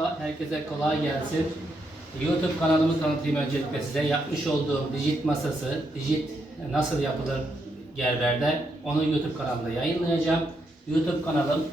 Herkese kolay gelsin. YouTube kanalımı tanıtayım öncelikle size. Yapmış olduğum Digit masası, Digit nasıl yapılır Gerber'de onu YouTube kanalımda yayınlayacağım. YouTube kanalım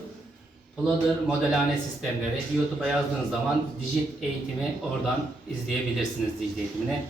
Plotter Modelhane Sistemleri. YouTube'a yazdığınız zaman Digit eğitimi oradan izleyebilirsiniz Digit eğitimini.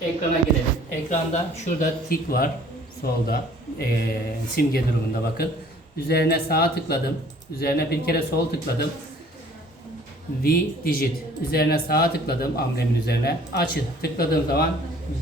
Ekrana gelelim. Ekranda şurada tik var solda eee, simge durumunda bakın. Üzerine sağa tıkladım. Üzerine bir kere sol tıkladım. V Digit üzerine sağa tıkladım amblemin üzerine. Açı tıkladığım zaman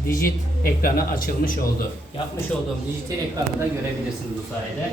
Digit ekranı açılmış oldu. Yapmış olduğum Digit'i ekranda da görebilirsiniz bu sayede.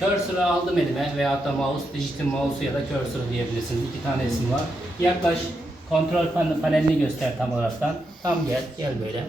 Cursor'ı aldım elime veyahut da mouse, Digit'in mouse'u ya da cursor'ı diyebilirsiniz. İki tane isim var. Yaklaş, kontrol pan- panelini göster tam olaraktan. Tam gel, gel böyle.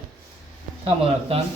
Tam olaraktan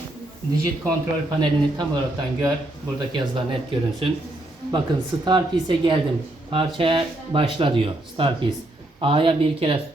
Digit kontrol panelini tam olaraktan gör. Buradaki yazılar net görünsün. Bakın Star Piece'e geldim. Parçaya başla diyor. Star. A'ya bir kere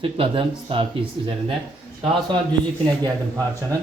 tıkladım Star üzerinde. Daha sonra düz ipine geldim parçanın.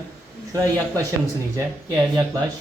Şuraya yaklaşır mısın iyice? Gel yaklaş.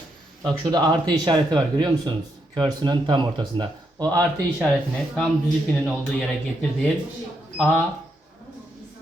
Bak şurada artı işareti var görüyor musunuz? Cursor'ın tam ortasında. O artı işaretini tam düz ipinin olduğu yere getirdim. A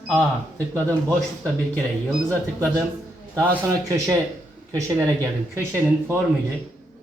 A tıkladım. Boşlukta bir kere yıldıza tıkladım. Daha sonra köşe köşelere geldim. Köşenin formülü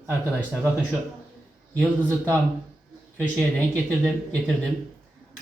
arkadaşlar bakın şu yıldızı tam köşeye denk getirdim. Getirdim.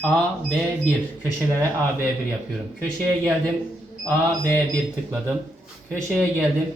A, B, 1. Köşelere A, B, 1 yapıyorum. Köşeye geldim. A, B, 1 tıkladım. Köşeye geldim.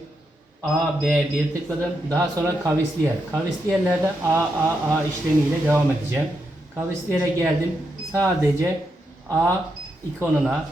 A, B, 1 tıkladım. Daha sonra kavisli yer. Kavisli yerlerde A, A, A işlemiyle devam edeceğim. Kavisli yere geldim. Sadece A ikonuna,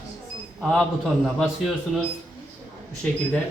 A butonuna basıyorsunuz. Bu şekilde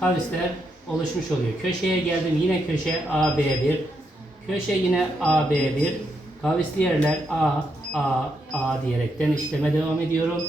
kavisler oluşmuş oluyor. Köşeye geldim. Yine köşe A, B, 1. Köşe yine A, B, 1. Kavisli yerler A, A, A diyerekten işleme devam ediyorum.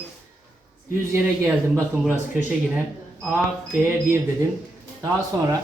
Düz yere geldim. Bakın burası köşe yine. A, B, 1 dedim. Daha sonra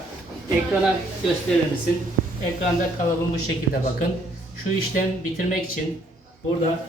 ekrana gösterir misin? Ekranda kalıbım bu şekilde bakın. Şu işlem bitirmek için burada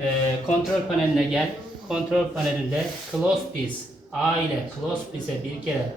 e, kontrol paneline gel. Kontrol panelinde Close Piece A ile Close Piece'e bir kere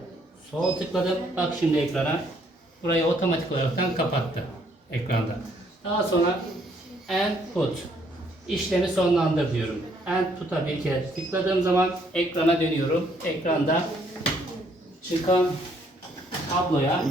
sol tıkladım. Bak şimdi ekrana. Burayı otomatik olaraktan kapattı ekranda. Daha sonra End Put işlemi sonlandır diyorum. End Put'a bir kere tıkladığım zaman ekrana dönüyorum. Ekranda çıkan tabloya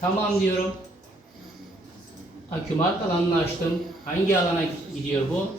tamam diyorum. Akümat alanını açtım. Hangi alana gidiyor bu?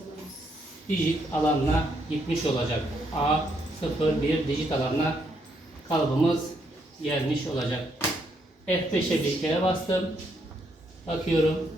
Digit alanına gitmiş olacak. A01 digit alanına kalıbımız gelmiş olacak. F5'e bir kere bastım. Bakıyorum.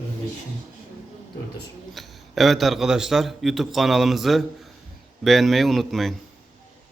Böyle için. Dur dur. Evet arkadaşlar YouTube kanalımızı beğenmeyi unutmayın.